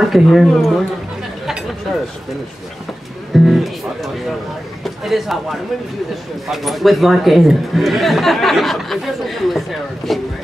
Vodka here. It is hot water. I'm going to do this. With vodka in it. It doesn't come with sour?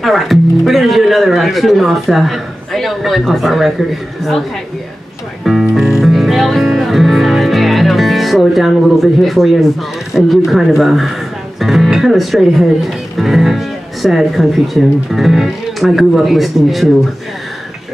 All right, we're gonna do another uh, tune off, I want off our record. Uh, Okay, yeah, sure. They always put it on the side. Yeah, I don't. Slow it down a little bit here for you and, and do kind of a, kind of a straight ahead, sad country tune. I grew up listening to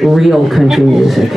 real country music,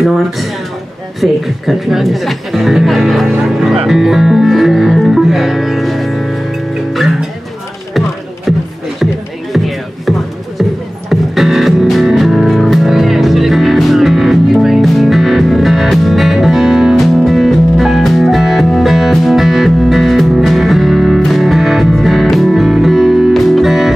not fake country music.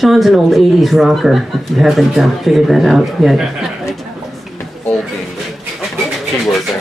Sean's an old 80s rocker, if you haven't uh, figured that out yet. Old team. Keyword there.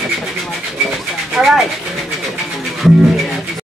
All right.